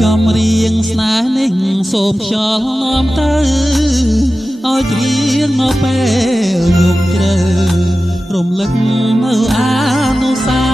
ចំរៀងស្នេហ៍នេះសូមខ្យល់នាំទៅឲ្យច្រៀងមកពេលយប់ជ្រៅរំលឹកនៅអានុសា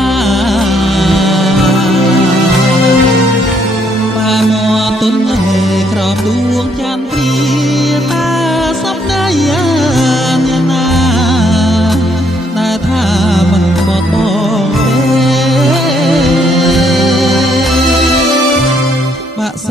បានមកទុនហេក្រោមដួងច័ន្ទ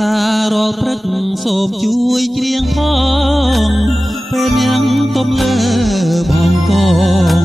សារលព្រឹកសូមជួយច្រៀងផងពេលនាងទំលើបងកង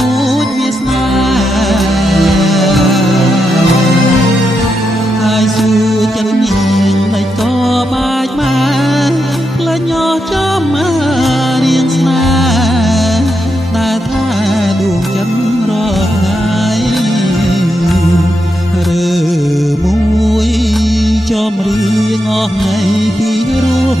ងអស់នៃពីរួម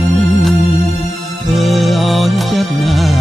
ធ្វើឲ្យចិត្តណា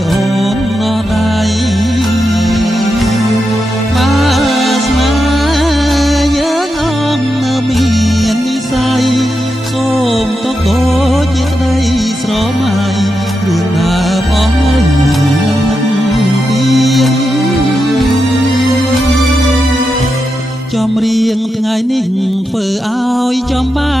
ឲ្យចំបា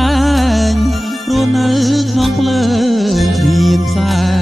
ញ់ព្រោះនៅក្នុងភ្លើងគ្មានផ្សា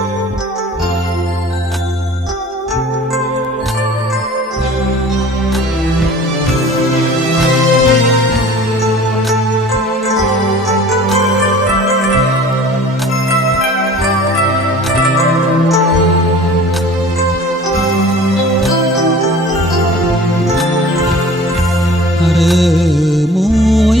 មួយ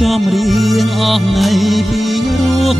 ចំរៀងអស់នៃពីរួម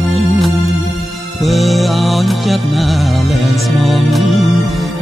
ធ្វើឲ្យចិត្តណាលែងស្មង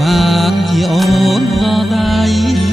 បានជាអូនដល់ដៃ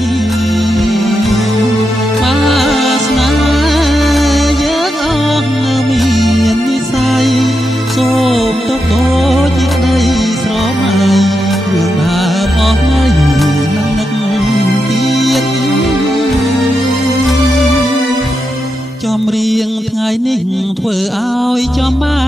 នេះធ្វើឲ្យចំបាន